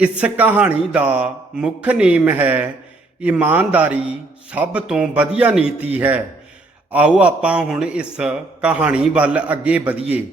ਇਸ ਕਹਾਣੀ ਦਾ ਮੁੱਖ ਨੇਮ ਹੈ, ਇਮਾਨਦਾਰੀ ਸਭ ਤੋਂ ਵਧੀਆ ਨੀਤੀ ਹੈ। ਆਓ ਆਪਾਂ ਹੁਣ ਇਸ ਕਹਾਣੀ ਵੱਲ ਅੱਗੇ ਵਧੀਏ।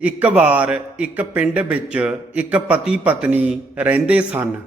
ਇੱਕ ਵਾਰ ਇੱਕ ਪਿੰਡ ਵਿੱਚ ਇੱਕ ਪਤੀ ਪਤਨੀ ਰਹਿੰਦੇ ਸਨ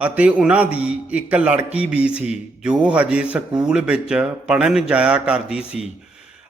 ਅਤੇ ਉਹਨਾਂ ਦੀ ਇੱਕ ਲੜਕੀ ਵੀ ਸੀ, ਜੋ ਹਜੇ ਸਕੂਲ ਵਿੱਚ ਪੜਨ ਜਾਇਆ ਕਰਦੀ ਸੀ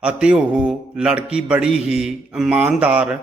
ਅਤੇ ਉਹ ਲੜਕੀ ਬੜੀ ਹੀ ਇਮਾਨਦਾਰ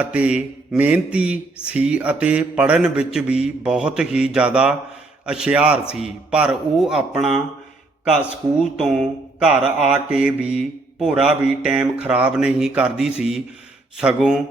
ਅਤੇ ਮਿਹਨਤੀ ਸੀ ਅਤੇ ਪੜ੍ਹਨ ਵਿੱਚ ਵੀ ਬਹੁਤ ਹੀ ਜ਼ਿਆਦਾ ਹੁਸ਼ਿਆਰ ਸੀ। ਪਰ ਉਹ ਆਪਣਾ ਘਰ ਸਕੂਲ ਤੋਂ ਘਰ ਆ ਕੇ ਵੀ ਭੋਰਾ ਵੀ ਟਾਈਮ ਖਰਾਬ ਨਹੀਂ ਕਰਦੀ ਸੀ। ਸਗੋਂ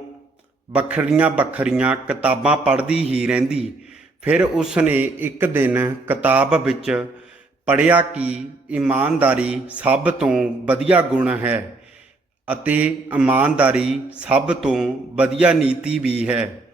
ਵੱਖਰੀਆਂ ਵੱਖਰੀਆਂ ਕਿਤਾਬਾਂ ਪੜ੍ਹਦੀ ਹੀ ਰਹਿੰਦੀ। ਫਿਰ ਉਸ ਨੇ ਇੱਕ ਦਿਨ ਕਿਤਾਬ ਵਿੱਚ ਪੜ੍ਹਿਆ ਕਿ ਇਮਾਨਦਾਰੀ ਸਭ ਤੋਂ ਵਧੀਆ ਗੁਣ ਹੈ। ਅਤੇ ਇਮਾਨਦਾਰੀ ਸਭ ਤੋਂ ਵਧੀਆ ਨੀਤੀ ਵੀ ਹੈ।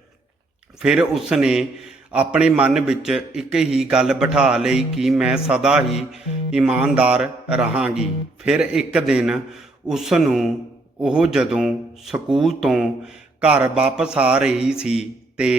ਫਿਰ ਉਸ ਨੇ ਆਪਣੇ ਮਨ ਵਿੱਚ ਇੱਕ ਹੀ ਗੱਲ ਬਿਠਾ ਲਈ ਕਿ ਮੈਂ ਸਦਾ ਹੀ ਇਮਾਨਦਾਰ ਰਹਾਂਗੀ। ਫਿਰ ਇੱਕ ਦਿਨ ਉਸ ਨੂੰ ਉਹ ਜਦੋਂ ਸਕੂਲ ਤੋਂ ਘਰ ਵਾਪਸ ਆ ਰਹੀ ਸੀ ਤੇ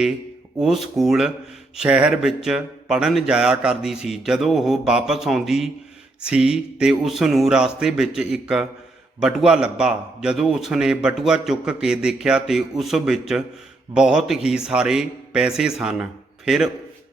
ਉਹ ਸਕੂਲ ਸ਼ਹਿਰ ਵਿੱਚ ਪੜਨ ਜਾਇਆ ਕਰਦੀ ਸੀ। ਜਦੋਂ ਉਹ ਵਾਪਸ ਆਉਂਦੀ ਸੀ ਤੇ ਉਸ ਨੂੰ ਰਸਤੇ ਵਿੱਚ ਇੱਕ ਬਟੂਆ ਲੱਭਾ। ਜਦੋਂ ਉਸਨੇ ਬਟੂਆ ਚੁੱਕ ਕੇ ਦੇਖਿਆ ਤੇ ਉਸ ਵਿੱਚ ਬਹੁਤ ਹੀ ਸਾਰੇ ਪੈਸੇ ਸਨ। ਫਿਰ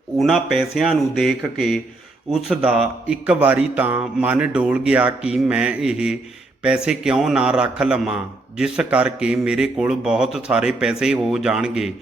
ਉਹਨਾਂ ਪੈਸਿਆਂ ਨੂੰ ਦੇਖ ਕੇ ਉਸ ਦਾ ਇੱਕ ਵਾਰੀ ਤਾਂ ਮਨ ਡੋਲ ਗਿਆ ਕਿ ਮੈਂ ਇਹ ਪੈਸੇ ਕਿਉਂ ਨਾ ਰੱਖ ਲਵਾਂ, ਜਿਸ ਕਰਕੇ ਮੇਰੇ ਕੋਲ ਬਹੁਤ ਸਾਰੇ ਪੈਸੇ ਹੋ ਜਾਣਗੇ।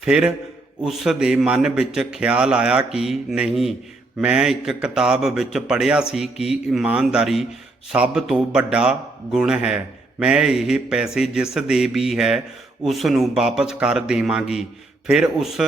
ਫਿਰ ਉਸ ਦੇ ਮਨ ਵਿੱਚ ਖਿਆਲ ਆਇਆ ਕਿ ਨਹੀਂ ਮੈਂ ਇੱਕ ਕਿਤਾਬ ਵਿੱਚ ਪੜ੍ਹਿਆ ਸੀ ਕਿ ਇਮਾਨਦਾਰੀ ਸਭ ਤੋਂ ਵੱਡਾ ਗੁਣ ਹੈ। ਮੈਂ ਇਹ ਪੈਸੇ ਜਿਸ ਦੇ ਵੀ ਹੈ, ਉਸ ਨੂੰ ਵਾਪਸ ਕਰ ਦੇਵਾਂਗੀ। ਫਿਰ ਉਸ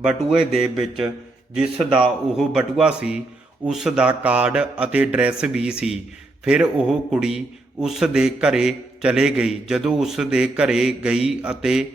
ਬਟੂਏ ਦੇ ਵਿੱਚ ਜਿਸ ਦਾ ਉਹ ਬਟੂਆ ਸੀ, ਉਸ ਦਾ ਕਾਰਡ ਅਤੇ ਡਰੈਸ ਵੀ ਸੀ। ਫਿਰ ਉਹ ਕੁੜੀ ਉਸ ਦੇ ਘਰੇ ਚਲੇ ਗਈ। ਜਦੋਂ ਉਸ ਦੇ ਘਰੇ ਗਈ ਅਤੇ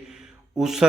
ਉਸ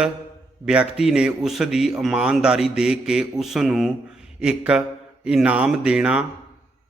ਵਿਅਕਤੀ ਨੇ ਉਸ ਦੀ ਇਮਾਨਦਾਰੀ ਦੇਖ ਕੇ ਉਸ ਨੂੰ ਇੱਕ ਇਨਾਮ ਦੇਣਾ,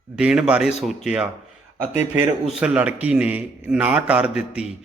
ਦੇਣ ਬਾਰੇ ਸੋਚਿਆ ਅਤੇ ਫਿਰ ਉਸ ਲੜਕੀ ਨੇ ਨਾ ਕਰ ਦਿੱਤੀ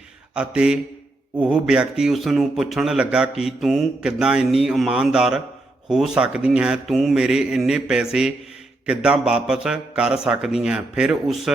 ਅਤੇ ਉਹ ਵਿਅਕਤੀ ਉਸ ਨੂੰ ਪੁੱਛਣ ਲੱਗਾ ਕਿ ਤੂੰ ਕਿੱਦਾਂ ਇੰਨੀ ਇਮਾਨਦਾਰ ਹੋ ਸਕਦੀ ਹੈ? ਤੂੰ ਮੇਰੇ ਇੰਨੇ ਪੈਸੇ ਕਿੱਦਾਂ ਵਾਪਸ ਕਰ ਸਕਦੀ ਹੈ? ਫਿਰ ਉਸ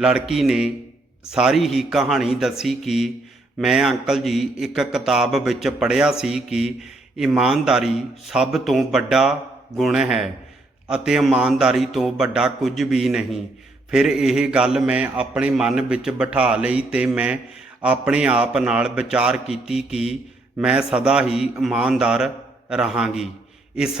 ਲੜਕੀ ਨੇ ਸਾਰੀ ਹੀ ਕਹਾਣੀ ਦੱਸੀ ਕਿ ਮੈਂ ਅੰਕਲ ਜੀ ਇੱਕ ਕਿਤਾਬ ਵਿੱਚ ਪੜ੍ਹਿਆ ਸੀ ਕਿ ਇਮਾਨਦਾਰੀ ਸਭ ਤੋਂ ਵੱਡਾ ਗੁਣ ਹੈ। ਅਤੇ ਇਮਾਨਦਾਰੀ ਤੋਂ ਵੱਡਾ ਕੁਝ ਵੀ ਨਹੀਂ। ਫਿਰ ਇਹ ਗੱਲ ਮੈਂ ਆਪਣੇ ਮਨ ਵਿੱਚ ਬਿਠਾ ਲਈ ਤੇ ਮੈਂ ਆਪਣੇ ਆਪ ਨਾਲ ਵਿਚਾਰ ਕੀਤੀ ਕਿ ਮੈਂ ਸਦਾ ਹੀ ਇਮਾਨਦਾਰ ਰਹਾਂਗੀ। ਇਸ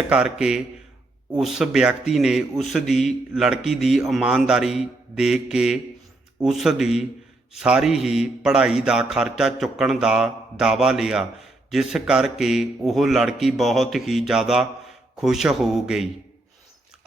ਕਰਕੇ ਉਸ ਵਿਅਕਤੀ ਨੇ ਉਸ ਦੀ, ਲੜਕੀ ਦੀ ਇਮਾਨਦਾਰੀ ਦੇਖ ਕੇ ਉਸ ਦੀ ਸਾਰੀ ਹੀ ਪੜ੍ਹਾਈ ਦਾ ਖਰਚਾ ਚੁੱਕਣ ਦਾ ਦਾਵਾ ਲਿਆ, ਜਿਸ ਕਰਕੇ ਉਹ ਲੜਕੀ ਬਹੁਤ ਹੀ ਜ਼ਿਆਦਾ ਖੁਸ਼ ਹੋ ਗਈ।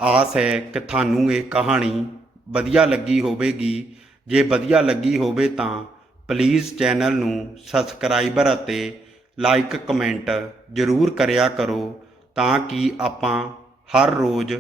ਆਸ ਹੈ ਕਿ ਤੁਹਾਨੂੰ ਇਹ ਕਹਾਣੀ ਵਧੀਆ ਲੱਗੀ ਹੋਵੇਗੀ। ਜੇ ਵਧੀਆ ਲੱਗੀ ਹੋਵੇ ਤਾਂ ਪਲੀਜ਼ ਚੈਨਲ ਨੂੰ ਸਬਸਕ੍ਰਾਈਬਰ ਅਤੇ ਲਾਈਕ ਕਮੈਂਟ ਜ਼ਰੂਰ ਕਰਿਆ ਕਰੋ ਤਾਂ ਕਿ ਆਪਾਂ ਹਰ ਰੋਜ਼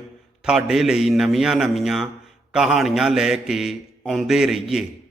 ਤੁਹਾਡੇ ਲਈ ਨਵੀਆਂ-ਨਵੀਆਂ ਕਹਾਣੀਆਂ ਲੈ ਕੇ ਆਉਂਦੇ ਰਹੀਏ।